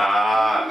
Aa,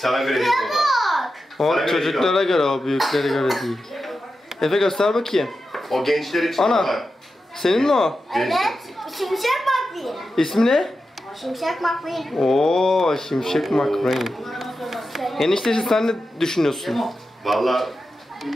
sana göre değil baba. O Sana göre çocuklara göre o büyüklere göre değil. Efe göster bakayım. O gençler için Ana. baba. Senin mi o? Evet. Şimşek McQueen. İsmi ne? Şimşek McQueen. Oo Şimşek McRae. Eniştesi sen ne düşünüyorsun? Valla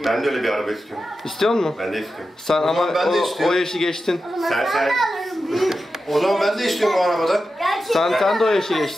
ben de öyle bir araba istiyorum. İstiyor musun? Ben de istiyorum. Sen ama ben de o, istiyorum. o yaşı geçtin. Sen sen alırım büyük. O zaman ben de istiyorum o arabadan.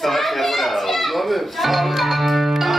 Sana şey yapar Abi. Yavaş.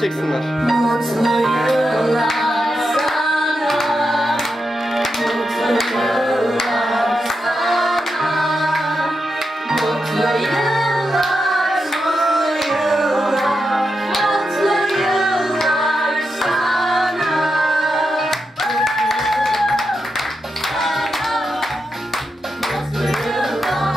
Çeksinler.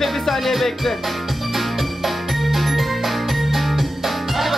Efe bir saniye bekle. Hadi?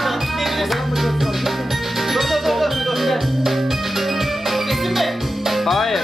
Hayır.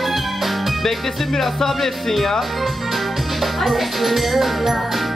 Beklesin biraz sabretsin ya. Ceren.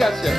gelsin.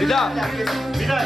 Bir daha. Bir daha.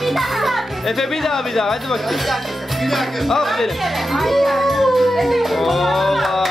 Bir daha. Efe bir daha bir daha hadi bakayım. Bir dakika. Bir dakika. Aferin. Aynen. Efe.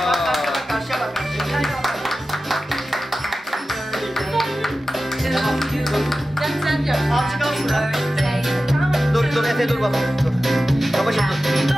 Sen sen yap. Azıcık al şuradan. Dur dur Efe dur bakalım. Dur. Babacım dur.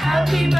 Happy. Happy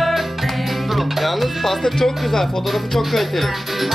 oğlum. Yalnız pasta çok güzel. Fotoğrafı çok kaliteli.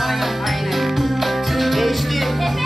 Aynen aynen. Geçti. Efe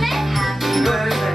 ne? Birthday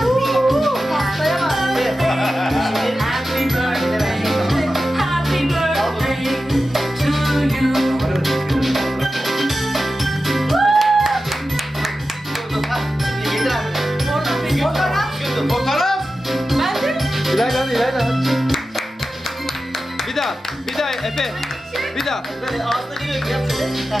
Daha. Böyle ağzına geliyor yap şöyle. Heh.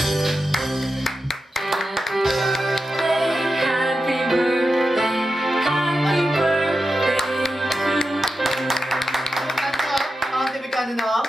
Happy birthday. Happy birthday to you. Kendini al.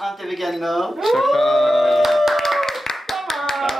Antep'i kendine al. Şaka.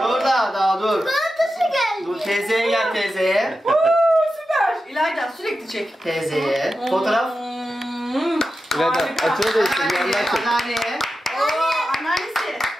Dur daha daha dur. Çikolatası geldi. Dur teyzeye gel teyzeye. Süper. İlayda sürekli çek. Teyzeye. Fotoğraf. Hmm. İlayda açını değiştir. Yandan Anneanneye.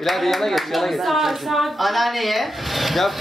İlayda yana geç. Yana geç. Sağ sağ. Anneanneye. Yap.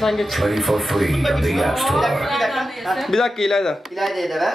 Sen geç. Play for free on the App Bir dakika, Store. bir dakika. Bir dakika İlayda. İlayda'ya da ver.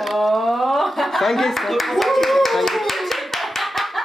Sen geç. Sen geç.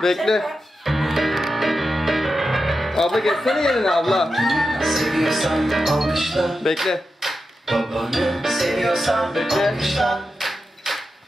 Bekle. Abla geçsene yerine abla. Seviyorsan alkışla, Bekle. babanı seviyorsan Bekle. alkışla.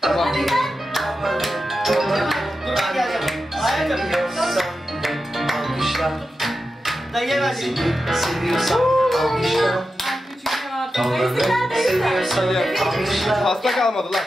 Tamam. Seviyorsan alkışla. Seviyorsan alkışla. Hasta kalmadı lan.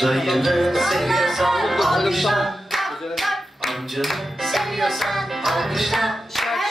Dayını seviyorsan alkışla. Amcanı seviyorsan alkışla.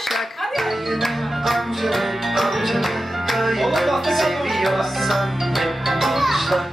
Şak. Dayını, amcanı, amcanı, dayını seviyorsan hep alkışla.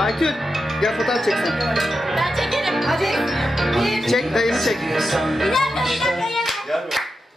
Aykül. Gel fotoğraf çeksin. Ben çekerim. Hadi. Bir. Çek dayını çek. Bir dakika bir dakika yeme. Gel?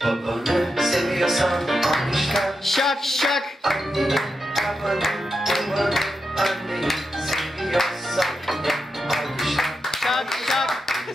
Babanı seviyorsan alkışla. Şak şak. Anneni, babanı, babanı, anneyi seviyorsan hep alkışla. Şak şak.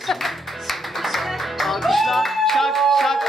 Şak şak.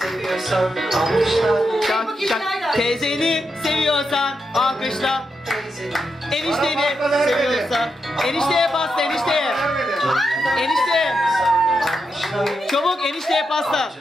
Seviyorsan alkışla. Şak şak. Teyzeni seviyorsan alkışla. Teyzeni Enişteni seviyorsan. Enişteye pasta enişteye. Enişte. Çabuk enişteye pasta.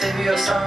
Seviyorsan.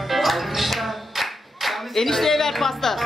Enişteye ver pasta.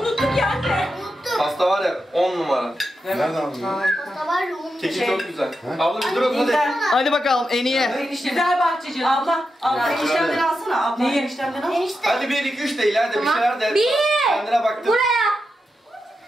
Unuttuk ya anne. Pasta var ya 10 numara. Nereden aldın? Pasta var ya unuttum. Keki çok güzel. Abla bir dur hadi. Hadi bakalım en iyi. Güzel bahçeci. Abla. Abla eniştemden alsana. Abla Neyi? eniştemden al. Enişte. Hadi 1 2 3 de ileride bir şeyler de. Bir. Kendine baktın. Buraya.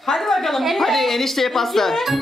Hadi bakalım. Hadi enişteye pasta. Dur.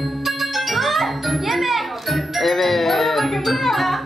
Yeme. Evet. Bakın buraya.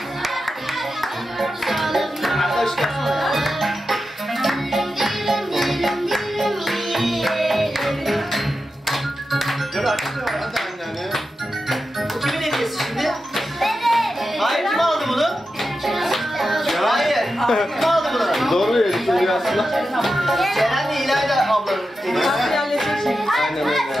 Ceren İlayda ablanın. Öyle.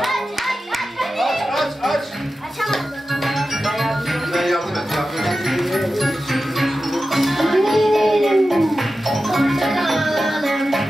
Aç aç aç. Ben yardım et.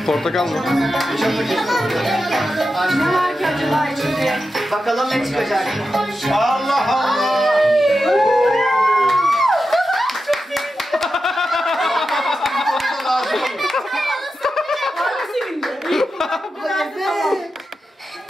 Portakal mı? Bakalım ne çıkacak. Allah Allah.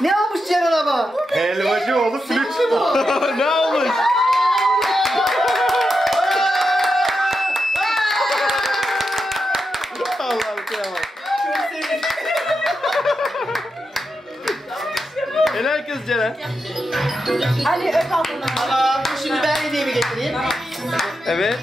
Ne almış Ceren ama? Helvacı oğlu flüt. ne olmuş? Allah'ım kıyamam. Helal kız Ceren. Ali öp ablanı. Aa, şimdi ben hediyemi getireyim. Evet.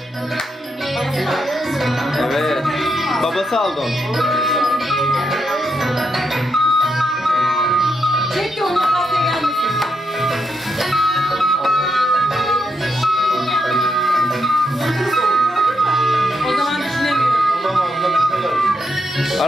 Evet. Babası aldı onu.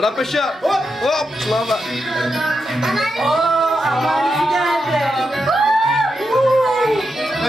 Arap Paşa. Hop hop. Lava. Oo, anneannesi geldi.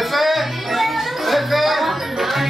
Efe. Efe.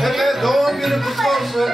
Efe doğum günü kutlu olsun.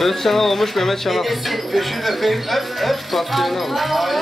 Öz Şenal olmuş Mehmet Şenal. Hediyesi. Peşin Efe'yi öp öp. Almış. Ay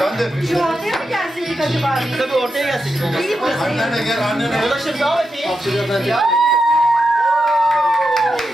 ben de peşin. Şu ortaya mı gelseydik acaba? Tabii ortaya gelsin. Annene gel annene. Ulaşım daha bakayım. Hapşırıyor ben de.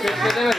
Keşke demedim.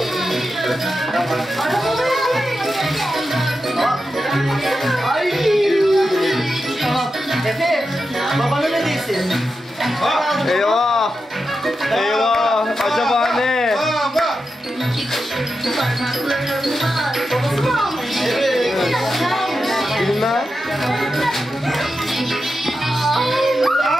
Anne. Ay.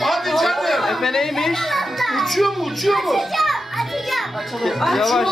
Hadi canım. Efe neymiş? Uçuyor mu uçuyor mu? Açacağım. Yavaş.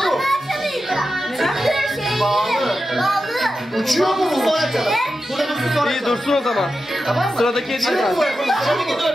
Bağlı. Bağlı. Uçuyor mu bu? Sonra açalım. Burada dursun sonra İyi açalım. dursun o zaman. Tamam mı? Sıradaki hediye Hadi yapalım. Sıradaki dur.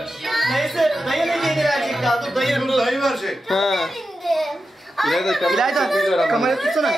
Neyse dayın hediyeni verecek daha. Dur dayın Dur dur. dayı verecek. Ha. Bindim. İlayda kamera İlayda kamera tutsana.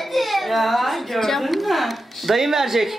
Ya gördün mü? Dayın verecek.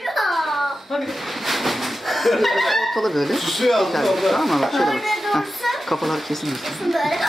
Ortalı böyle. Susuyor ağzında orada. Tamam mı? Bak şöyle bak. Kafalar kesilmesin. Böyle.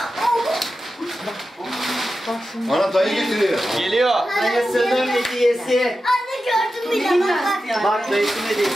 Bana dayı getiriyor. Geliyor. Dayısının hediyesi. Anne gördün mü? Bilmez Bak. Bak dayısının hediyesi.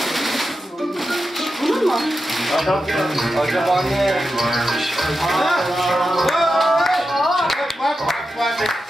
Bunun mu? Acaba ne? Bak bak bak bak.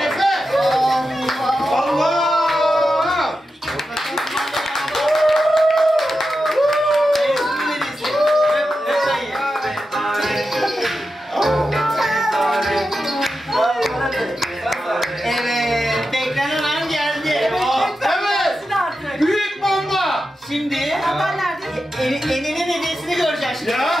Nerede? en, eninin hediyesini göreceksin şimdi. Ya!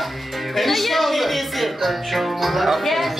Enişte aldı. hediyesi.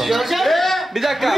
Göreceksin. Ee, Bir dakika.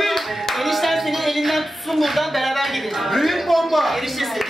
Enişten senin elinden tutsun buradan beraber gidin. büyük bomba! Eniştesi.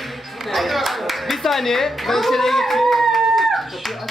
Bir saniye. Ben içeriye geçeyim.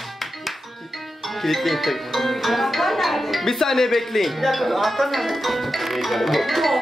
Kilitleyin tek. Haber nerede? Bir saniye bekleyin. Bir dakika, anahtar nerede?